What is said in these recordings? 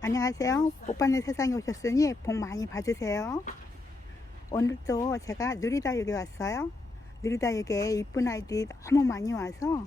안녕하세요. 복 받는 세상에 오셨으니 복 많이 받으세요. 오늘도 제가 누리다육에 왔어요. 누리다육에 이쁜 아이들이 너무 많이 와서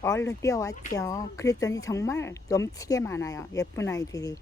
얼른 뛰어왔죠. 그랬더니 정말 넘치게 많아요. 예쁜 아이들이.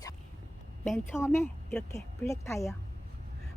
저- 맨 처음에 이렇게 블랙 타이어.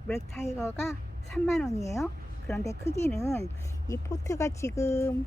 블랙 타이거가 3만원이에요. 그런데 크기는 이 포트가 지금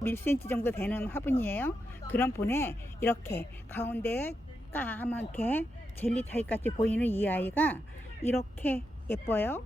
1cm 정도 되는 화분이에요. 그런 분에 이렇게 가운데 까맣게 젤리 타입 같이 보이는 이 아이가 이렇게 예뻐요.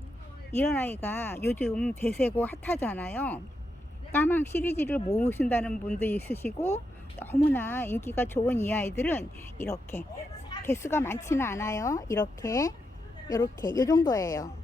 이런 아이가 요즘 대세고 핫하잖아요. 까망 시리즈를 모으신다는 분도 있으시고 너무나 인기가 좋은 이 아이들은 이렇게 개수가 많지는 않아요. 이렇게 이렇게 요 정도예요.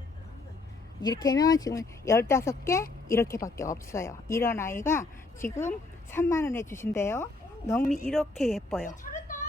이렇게 면 지금 15개 이렇게밖에 없어요. 이런 아이가 지금 3만 원에 주신대요. 너무 이렇게 예뻐요.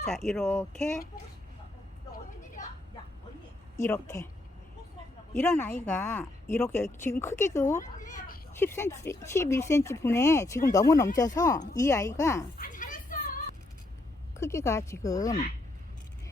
자, 이렇게 이렇게 이런 아이가 이렇게 지금 크기도 10cm, 11cm 분에 지금 너무 넘쳐서 이 아이가 크기가 지금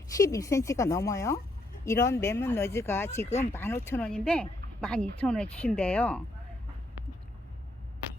11cm가 넘어요. 이런 레몬 너즈가 지금 15,000원인데 12,000원에 주신대요.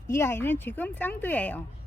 이 아이는 지금 쌍두예요.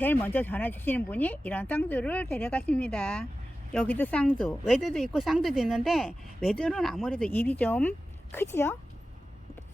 제일 먼저 전화 주시는 분이 이런 쌍두를 데려가십니다. 여기도 쌍두, 외두도 있고 쌍두도 있는데 외두는 아무래도 입이 좀 크지요?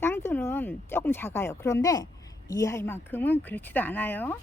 쌍두는 조금 작아요. 그런데 이 아이만큼은 그렇지도 않아요.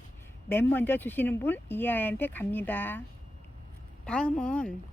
맨 먼저 주시는 분 이 아이한테 갑니다. 다음은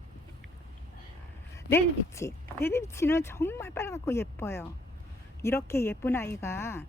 렐리치. 렐리치는 정말 빨갛고 예뻐요. 이렇게 예쁜 아이가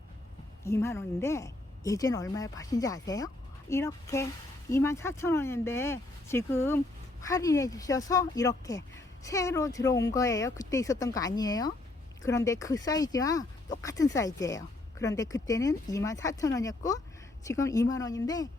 2만원인데 예전에 얼마에 파신지 아세요? 이렇게 2만 4천원인데 지금 할인해 주셔서 이렇게 새로 들어온 거예요. 그때 있었던 거 아니에요? 그런데 그 사이즈와 똑같은 사이즈예요. 그런데 그때는 2만 4천원이었고 지금 2만원인데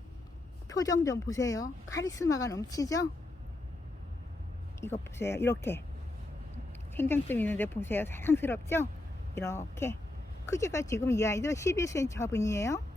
표정 좀 보세요. 카리스마가 넘치죠? 이거 보세요. 이렇게 생장점 있는데 보세요. 사랑스럽죠? 이렇게 크기가 지금 이 아이도 11cm 화분이에요.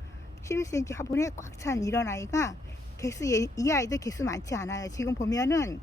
11cm 화분에 꽉 찬 이런 아이가 개수 예- 이 아이도 개수 많지 않아요. 지금 보면은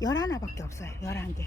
11밖에 없어요. 11개.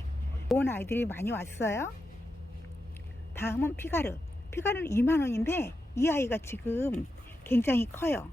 좋은 아이들이 많이 왔어요. 다음은 피가르. 피가르는 2만원인데 이 아이가 지금 굉장히 커요.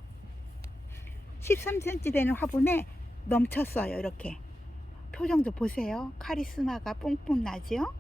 13cm 되는 화분에 넘쳤어요. 이렇게. 표정 도 보세요. 카리스마가 뽕뽕 나죠?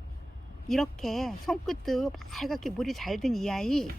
이렇게 손끝도 빨갛게 물이 잘 든 이 아이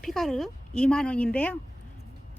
피가르 2만원인데요.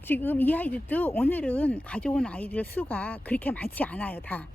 지금 이 아이들도 오늘은 가져온 아이들 수가 그렇게 많지 않아요. 다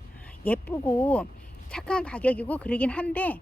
예쁘고 착한 가격이고 그러긴 한데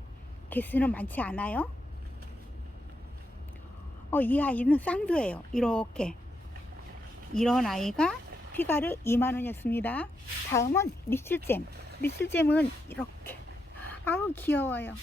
개수는 많지 않아요. 어, 이 아이는 쌍두예요. 이렇게 이런 아이가 피가르 2만원이었습니다. 다음은 리슬잼. 리슬잼은 이렇게 아우 귀여워요.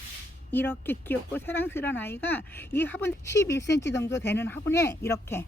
이렇게 귀엽고 사랑스러운 아이가 이 화분 11cm 정도 되는 화분에 이렇게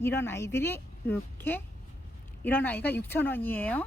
이런 아이들이 이렇게 이런 아이가 6,000원이에요.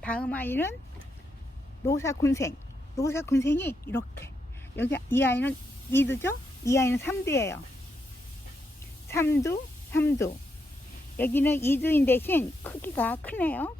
다음 아이는 노사 군생. 노사 군생이 이렇게 여기 이 아이는 2두죠? 이 아이는 3두예요. 3두, 3두. 여기는 2두인 대신 크기가 크네요.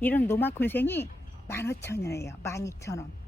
이런 노마 군생이 15,000원이에요. 12,000원.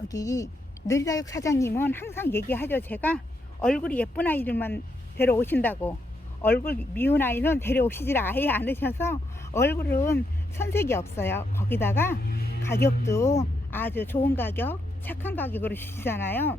여기 느리다육 사장님은 항상 얘기하죠. 제가 얼굴이 예쁜 아이들만 데려오신다고. 얼굴 미운 아이는 데려오시질 아예 않으셔서 얼굴은 선색이 없어요. 거기다가 가격도 아주 좋은 가격, 착한 가격으로 주시잖아요.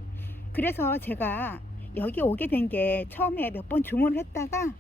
그래서 제가 여기 오게 된 게 처음에 몇 번 주문을 했다가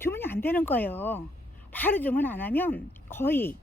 주문이 안 되는 거예요. 바로 주문 안 하면 거의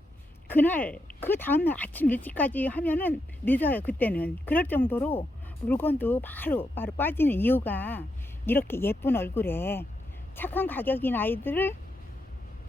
그날 그 다음날 아침 일찍까지 하면은 늦어요 그때는 그럴 정도로 물건도 바로 바로 빠지는 이유가 이렇게 예쁜 얼굴에 착한 가격인 아이들을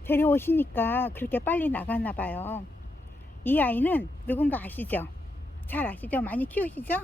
데려오시니까 그렇게 빨리 나갔나 봐요 이 아이는 누군가 아시죠? 잘 아시죠? 많이 키우시죠?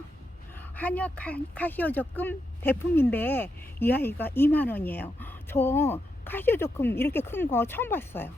카- 카시오 적금 대품인데 이 아이가 2만원이에요 저 카시오 적금 이렇게 큰 거 처음 봤어요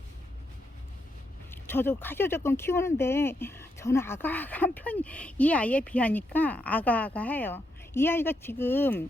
저도 적금 키우는데 저는 아가아가 한 편이 이 아이에 비하니까 아가아가 해요. 이 아이가 지금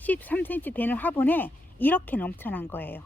13cm 되는 화분에 이렇게 넘쳐난 거예요.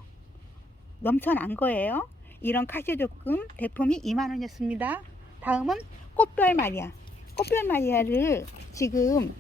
넘쳐난 거예요. 이런 카시조금 대품이 2만원이었습니다. 다음은 꽃별 마리아. 꽃별 마리아를 지금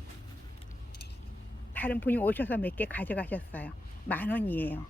다른 분이 오셔서 몇 개 가져가셨어요. 만 원이에요.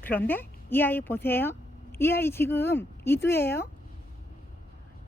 그런데 이 아이 보세요. 이 아이 지금 이두예요.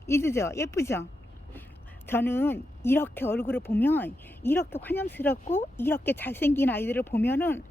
이두죠? 예쁘죠? 저는 이렇게 얼굴을 보면 이렇게 환영스럽고 이렇게 잘생긴 아이들을 보면은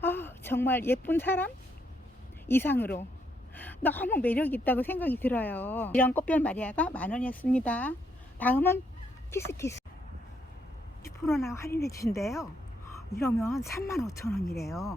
아 정말 예쁜 사람 이상으로 너무 매력 있다고 생각이 들어요. 이런 꽃별 마리아가 만 원이었습니다. 다음은 키스키스 10%나 할인해 주신대요. 이러면 35,000원이래요.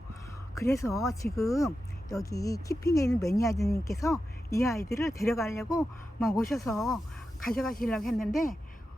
그래서 지금 여기 키핑에 있는 매니아님께서 이 아이들을 데려가려고 막 오셔서 가져가시려고 했는데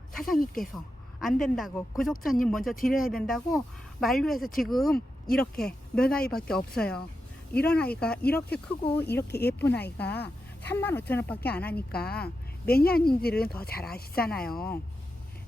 사장님께서 안 된다고 구독자님 먼저 드려야 된다고 만류해서 지금 이렇게 몇 아이밖에 없어요. 이런 아이가 이렇게 크고 이렇게 예쁜 아이가 35,000원 밖에 안 하니까 매니아님들은 더 잘 아시잖아요.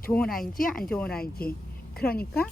좋은 아이인지 안 좋은 아이인지. 그러니까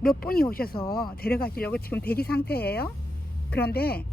몇 분이 오셔서 데려가시려고 지금 대기 상태예요. 그런데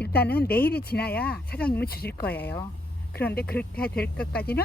일단은 내일이 지나야 사장님은 주실 거예요. 그런데 그렇게 될 것까지는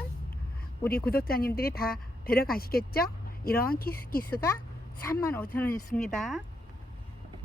우리 구독자님들이 다 데려가시겠죠? 이런 키스키스가 35,000원이었습니다.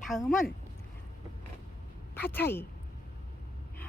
다음은 파차이.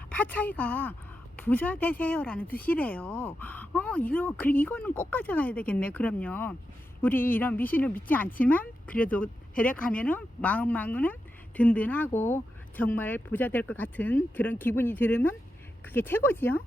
파차이가 부자 되세요라는 뜻이래요. 어, 이거, 그, 이거는 꼭 가져가야 되겠네. 그럼요. 우리 이런 미신을 믿지 않지만 그래도 데려가면은 마음만은 든든하고 정말 부자 될 것 같은 그런 기분이 들으면 그게 최고지요.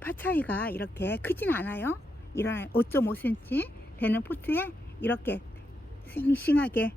파차이가 이렇게 크진 않아요. 이런 5.5cm 되는 포트에 이렇게 싱싱하게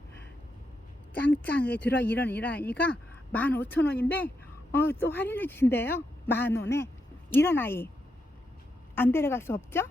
짱짱하게 들어 이런 이라니까 15,000원인데 어, 또 할인해 주신대요. 만원에 이런 아이 안 데려갈 수 없죠?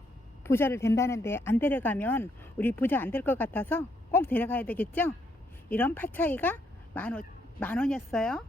부자를 된다는데 안 데려가면 우리 부자 안 될 것 같아서 꼭 데려가야 되겠죠? 이런 파차이가 만, 오, 만 원이었어요.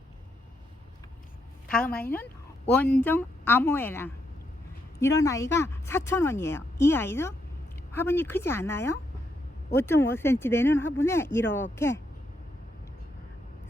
다음 아이는 원정 아모에나. 이런 아이가 4,000원이에요. 이 아이도 화분이 크지 않아요. 5.5cm 되는 화분에 이렇게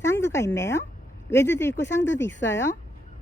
쌍두가 있네요. 외두도 있고 쌍두도 있어요.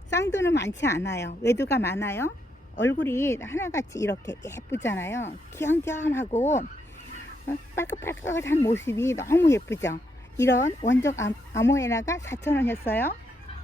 쌍두는 많지 않아요. 외두가 많아요. 얼굴이 하나같이 이렇게 예쁘잖아요. 귀염귀염하고 어, 빨갛빨갛한 모습이 너무 예쁘죠. 이런 원적 아- 아모에나가 4,000원이었어요.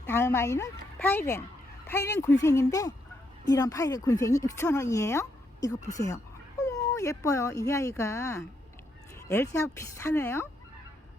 다음 아이는 파이렌. 파이렌 군생인데 이런 파이렌 군생이 6,000원이에요. 이거 보세요. 어머 예뻐요. 이 아이가 엘사하고 비슷하네요.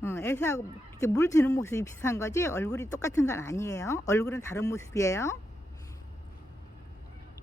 어, 엘사하고 물 드는 모습이 비슷한 거지 얼굴이 똑같은 건 아니에요. 얼굴은 다른 모습이에요.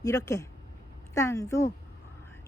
이렇게 쌍도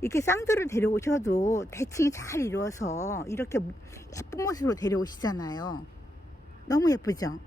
이렇게 쌍두를 데려오셔도 대칭이 잘 이루어서 이렇게 예쁜 모습으로 데려오시잖아요. 너무 예쁘죠?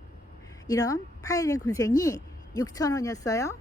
이런 파일린 군생이 6,000원이었어요.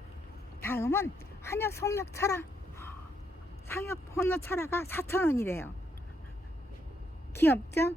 다음은 한엽 송력 철화. 상엽 홍역 철화가 4,000원이래요. 귀엽죠?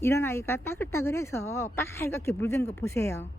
이런 아이가 따글따글해서 빨갛게 물든 거 보세요.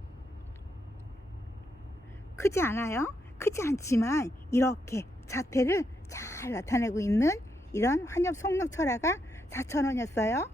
크지 않아요? 크지 않지만 이렇게 자태를 잘 나타내고 있는 이런 환엽 송록 철화가 4,000원이었어요.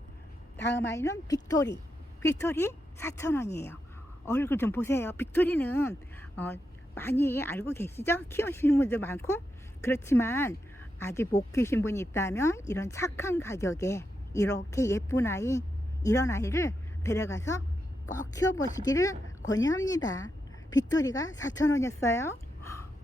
다음 아이는 빅토리. 빅토리 4,000원이에요. 얼굴 좀 보세요. 빅토리는 어, 많이 알고 계시죠? 키우시는 분들 많고 그렇지만 아직 못 키우신 분이 있다면 이런 착한 가격에 이렇게 예쁜 아이 이런 아이를 데려가서 꼭 키워보시기를 권유합니다. 빅토리가 4,000원이었어요.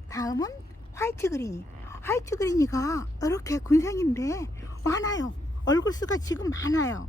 다음은 화이트 그린이. 화이트 그린이가 이렇게 군생인데 많아요. 얼굴 수가 지금 많아요.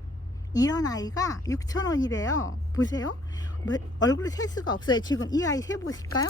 이런 아이가 6,000원이래요. 보세요. 뭐, 얼굴을 셀 수가 없어요. 지금 이 아이 세 보실까요?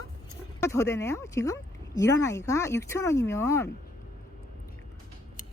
더 되네요. 지금 이런 아이가 6,000원이면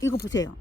이거 보세요.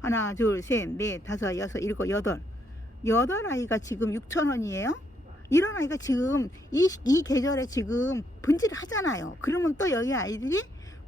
하나, 둘, 셋, 넷, 다섯, 여섯, 일곱, 여덟. 여덟 아이가 지금 6,000원이에요. 이런 아이가 지금 이, 이 계절에 지금 분질을 하잖아요. 그러면 또 여기 아이들이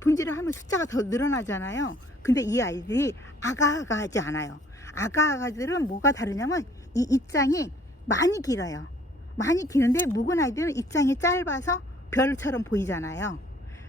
분질을 하면 숫자가 더 늘어나잖아요. 근데 이 아이들이 아가아가 하지 않아요. 아가아가들은 뭐가 다르냐면 이 입장이 많이 길어요. 많이 기는데 묵은 아이들은 입장이 짧아서 별처럼 보이잖아요.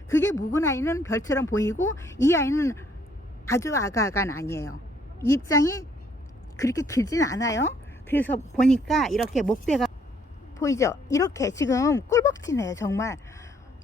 그게 묵은 아이는 별처럼 보이고 이 아이는 아주 아가아가는 아니에요. 이 입장이 그렇게 길진 않아요. 그래서 보니까 이렇게 목대가 보이죠? 이렇게 지금 꿀벅지네요 정말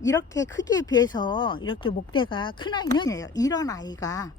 이렇게 크기에 비해서 이렇게 목대가 큰 아이는 이런 아이가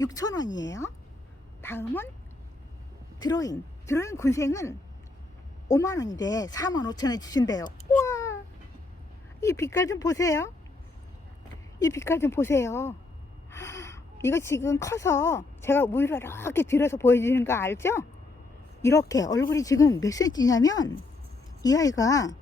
6,000원이에요. 다음은 드로잉. 드로잉 군생은 5만원인데 4만 5천원에 주신대요. 우와! 이 빛깔 좀 보세요. 이 빛깔 좀 보세요. 이거 지금 커서 제가 물을 이렇게 들어서 보여주는 거 알죠? 이렇게 얼굴이 지금 몇 센치냐면 이 아이가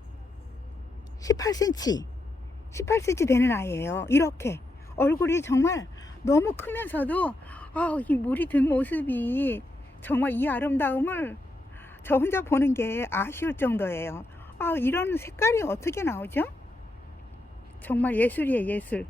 18cm 18cm 되는 아이예요. 이렇게 얼굴이 정말 너무 크면서도 아, 이 물이 든 모습이 정말 이 아름다움을 저 혼자 보는 게 아쉬울 정도예요. 아, 이런 색깔이 어떻게 나오죠? 정말 예술이에요 예술.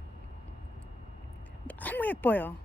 너무 예뻐요.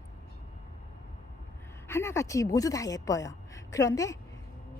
하나같이 모두 다 예뻐요. 그런데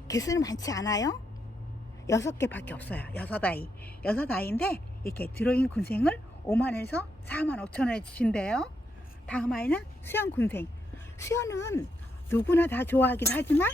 개수는 많지 않아요 여섯 개밖에 없어요. 여섯 아이. 여섯 아이인데 이렇게 드로잉 군생을 5만에서 4만 5천 원에 주신대요. 다음 아이는 수연 군생. 수연은 누구나 다 좋아하긴 하지만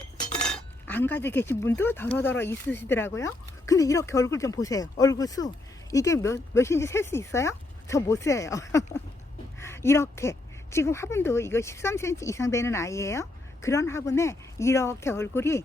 안 가지고 계신 분도 더러더러 있으시더라고요. 근데 이렇게 얼굴 좀 보세요. 얼굴 수. 이게 몇, 몇인지 셀 수 있어요? 저 못 세요. 이렇게. 지금 화분도 이거 13cm 이상 되는 아이예요. 그런 화분에 이렇게 얼굴이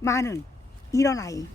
많은 이런 아이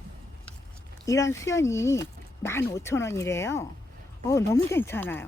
이런 수연이 15,000원이래요. 어 너무 괜찮아요.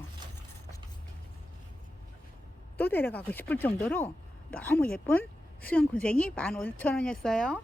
또 데려가고 싶을 정도로 너무 예쁜 수연 군생이 15,000원이었어요.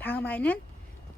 다음 아이는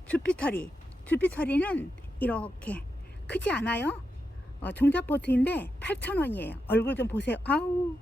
주피터리. 주피터리는 이렇게 크지 않아요. 어, 종자포트인데 8,000원이에요. 얼굴 좀 보세요. 아우.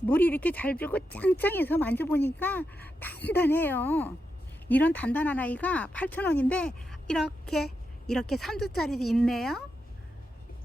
물이 이렇게 잘 들고 짱짱해서 만져보니까 단단해요 이런 단단한 아이가 8,000원인데 이렇게 이렇게 3두짜리도 있네요.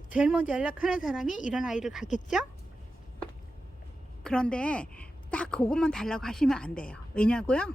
제일 먼저 연락하는 사람이 이런 아이를 갖겠죠? 그런데 딱 그것만 달라고 하시면 안 돼요. 왜냐고요?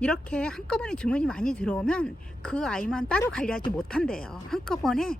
이렇게 한꺼번에 주문이 많이 들어오면 그 아이만 따로 관리하지 못한대요. 한꺼번에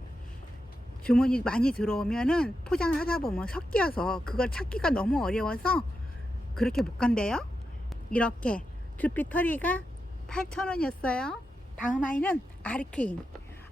주문이 많이 들어오면은 포장을 하다 보면 섞여서 그걸 찾기가 너무 어려워서 그렇게 못 간대요. 이렇게 주피터리가 8,000원이었어요. 다음 아이는 아르케인.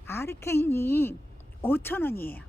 아르케인이 5,000원이에요.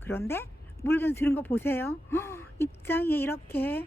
그런데 물좀 들은 거 보세요. 헉, 입장에 이렇게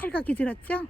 빨갛게 들었죠?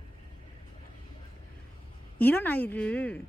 이런 아이를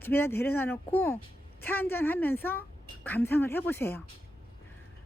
집에다 데려다 놓고 차 한잔 하면서 감상을 해보세요.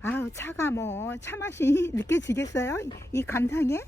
아우 차가 뭐 차 맛이 느껴지겠어요? 이 감상에?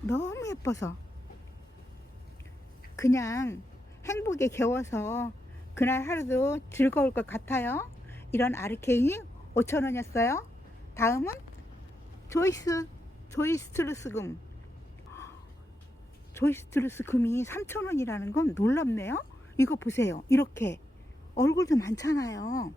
너무 예뻐서 그냥 행복에 겨워서 그날 하루도 즐거울 것 같아요. 이런 아르케인이 5천원이었어요. 다음은 조이스 조이스트루스 금. 조이스트루스 금이 3천원이라는 건 놀랍네요. 이거 보세요. 이렇게 얼굴도 많잖아요.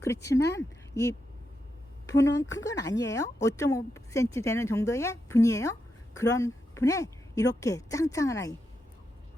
그렇지만 이 분은 큰 건 아니에요. 5.5cm 되는 정도의 분이에요. 그런 분에 이렇게 짱짱한 아이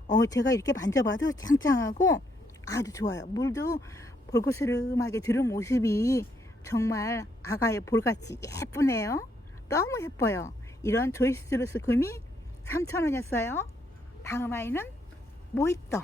어 제가 이렇게 만져봐도 짱짱하고 아주 좋아요. 물도 볼고스름하게 들은 모습이 정말 아가의 볼같이 예쁘네요. 너무 예뻐요. 이런 조이스트루스 금이 3,000원이었어요. 다음 아이는 모히또.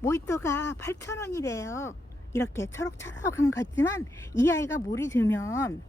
모히또가 8,000원이래요. 이렇게 초록초록한 것 같지만 이 아이가 물이 들면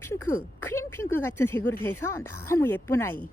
핑크 크림 핑크 같은 색으로 돼서 너무 예쁜 아이.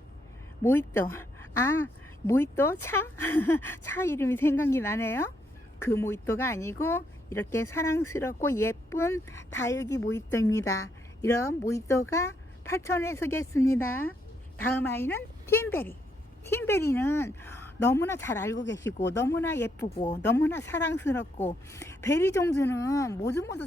모히또. 아 모히또 차? 차 이름이 생각이 나네요. 그 모히또가 아니고 이렇게 사랑스럽고 예쁜 다육이 모히또입니다. 이런 모히또가 8,000원에 소개했습니다. 다음 아이는 팀베리. 팀베리는 너무나 잘 알고 계시고 너무나 예쁘고 너무나 사랑스럽고 베리 종류는 모두 모두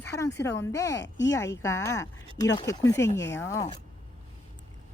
사랑스러운데 이 아이가 이렇게 군생이에요.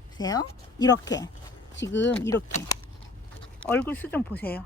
보세요. 이렇게. 지금 이렇게 얼굴 수좀 보세요.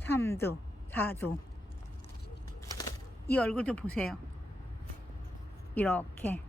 3두 4두. 이 얼굴 좀 보세요. 이렇게.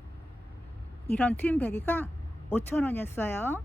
이런 트윈베리가 5천원이었어요.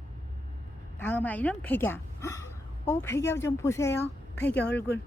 다음 아이는 백야. 어 백야 좀 보세요. 백야 얼굴.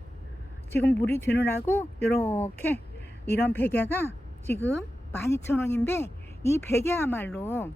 지금 물이 드느라고 이렇게 이런 백야가 지금 12,000원인데 이 백야야말로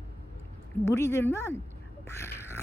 물이 들면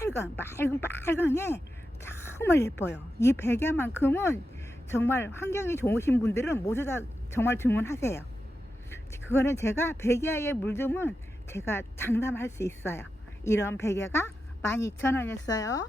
빨간 맑은 빨강에 정말 예뻐요. 이 베개만큼은 정말 환경이 좋으신 분들은 모두 다 정말 주문하세요. 그거는 제가 베개에 물주면 제가 장담할 수 있어요. 이런 베개가 12,000원이었어요.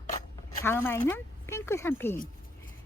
다음 아이는 핑크 샴페인.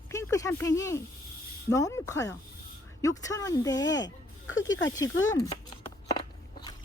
핑크 샴페인이 너무 커요. 6,000원인데 크기가 지금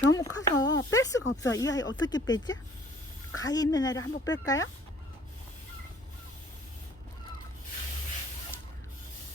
너무 커서 뺄 수가 없어. 이 아이 어떻게 빼지? 가위 있는 애를 한번 뺄까요?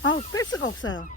아우 뺄 수가 없어요.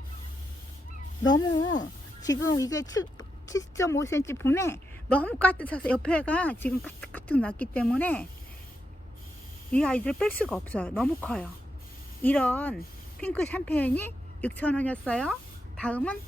너무 지금 이게 7, 7.5cm 분에 너무 까뜻해서 옆에가 지금 까뜩까뜩 났기 때문에 이 아이들을 뺄 수가 없어요. 너무 커요. 이런 핑크 샴페인이 6,000원이었어요. 다음은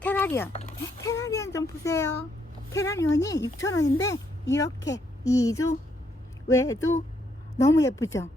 테라리언. 네, 테라리언 좀 보세요. 테라리언이 6,000원인데 이렇게 이도 외도 너무 예쁘죠?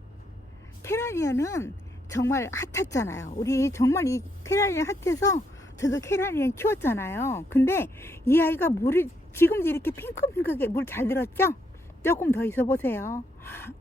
테라리언은 정말 핫했잖아요. 우리 정말 이 테라리언 핫해서 저도 테라리언 키웠잖아요. 근데 이 아이가 물을 지금도 이렇게 핑크핑크하게 물 잘 들었죠? 조금 더 있어 보세요.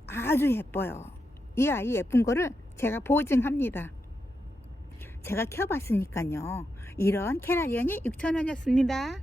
아주 예뻐요. 이 아이 예쁜 거를 제가 보증합니다. 제가 키워봤으니까요. 이런 캐라리언이 6,000원이었습니다.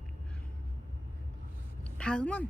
다음은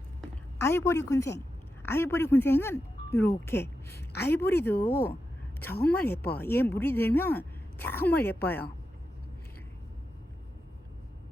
아이보리 군생. 아이보리 군생은 이렇게 아이보리도 정말 예뻐. 얘 물이 들면 정말 예뻐요.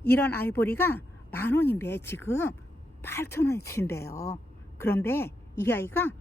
이런 아이보리가 만 원인데 지금 8천 원치인데요. 그런데 이 아이가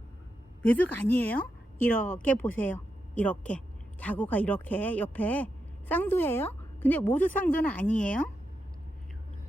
외도가 아니에요. 이렇게 보세요. 이렇게 자구가 이렇게 옆에 쌍두예요. 근데 모두 쌍두는 아니에요.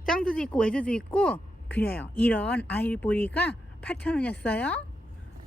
쌍두도 있고 외두도 있고 그래요. 이런 아이보리가 8,000원이었어요.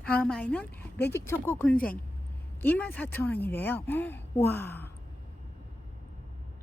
다음 아이는 매직 초코 군생 24,000원이래요. 와.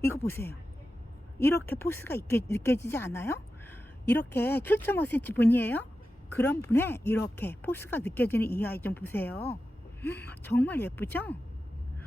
이거 보세요. 이렇게 포스가 있게, 느껴지지 않아요? 이렇게 7.5cm 분이에요. 그런 분에 이렇게 포스가 느껴지는 이 아이 좀 보세요. 정말 예쁘죠?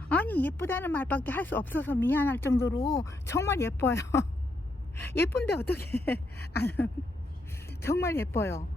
아니 예쁘다는 말밖에 할 수 없어서 미안할 정도로 정말 예뻐요. 예쁜데 어떻게? 정말 예뻐요.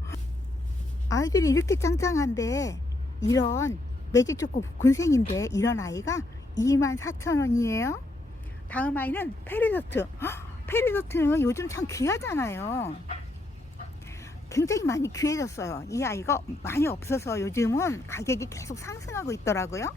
아이들이 이렇게 짱짱한데 이런 매직 초코 군생인데 이런 아이가 24,000원이에요. 다음 아이는 페리도트. 페리도트는 요즘 참 귀하잖아요. 굉장히 많이 귀해졌어요. 이 아이가 많이 없어서 요즘은 가격이 계속 상승하고 있더라고요.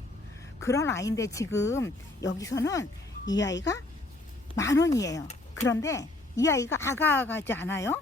그런 아이인데 지금 여기서는 이 아이가 만 원이에요. 그런데 이 아이가 아가아가지 않아요.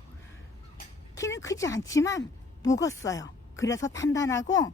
키는 크지 않지만 무겁어요. 그래서 단단하고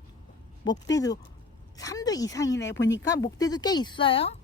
목대도 3도 이상이네 보니까 목대도 꽤 있어요.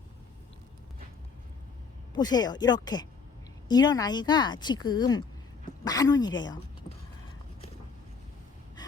보세요. 이렇게. 이런 아이가 지금 만 원이래요.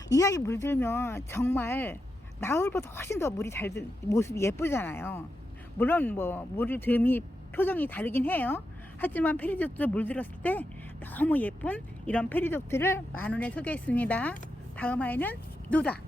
이 아이 물들면 정말 나올보다 훨씬 더 물이 잘 든 모습이 예쁘잖아요. 물론 뭐 물을 들미 표정이 다르긴 해요. 하지만 페리독트 물들었을 때 너무 예쁜 이런 페리독트를 만 원에 소개했습니다. 다음 아이는 누다.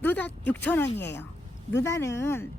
누다 6,000원이에요. 누다는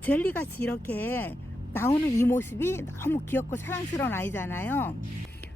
젤리같이 이렇게 나오는 이 모습이 너무 귀엽고 사랑스러운 아이잖아요.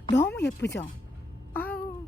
너무 예쁘죠? 아우,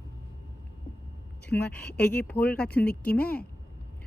정말 애기 볼 같은 느낌에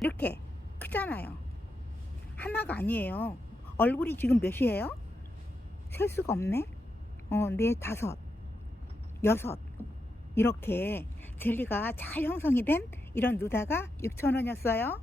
이렇게 크잖아요. 하나가 아니에요. 얼굴이 지금 몇이에요? 셀 수가 없네. 어, 네, 다섯, 여섯. 이렇게 젤리가 잘 형성이 된 이런 누다가 6,000원이었어요.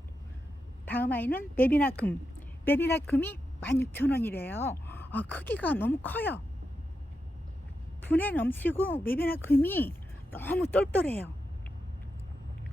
다음 아이는 베비나금. 베비나금이 16,000원이래요. 아, 크기가 너무 커요. 분에 넘치고 베비나금이 너무 똘똘해요.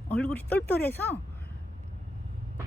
얼굴이 똘똘해서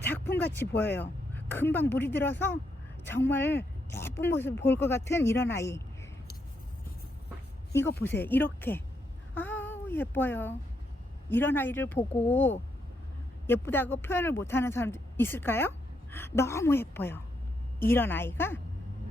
작품같이 보여요. 금방 물이 들어서 정말 예쁜 모습 볼 것 같은 이런 아이. 이거 보세요. 이렇게. 아우, 예뻐요. 이런 아이를 보고 예쁘다고 표현을 못하는 사람 있을까요? 너무 예뻐요. 이런 아이가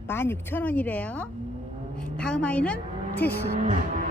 16,000원이래요. 다음 아이는 제시.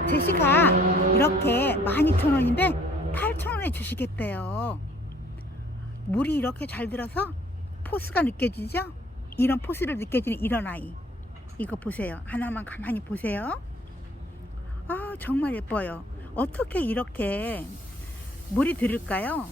제시가 이렇게 12,000원인데 8,000원에 주시겠대요. 물이 이렇게 잘 들어서 포스가 느껴지죠? 이런 포스를 느껴지는 이런 아이. 이거 보세요. 하나만 가만히 보세요. 아, 정말 예뻐요. 어떻게 이렇게 물이 들을까요?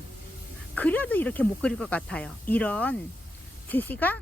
그려도 이렇게 못 그릴 것 같아요. 이런 제시가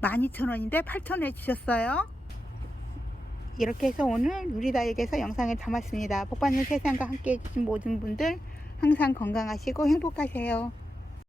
12,000원인데 8,000원에 주셨어요. 이렇게 해서 오늘 누리다육에서 영상을 담았습니다. 복받는 세상과 함께 해주신 모든 분들 항상 건강하시고 행복하세요.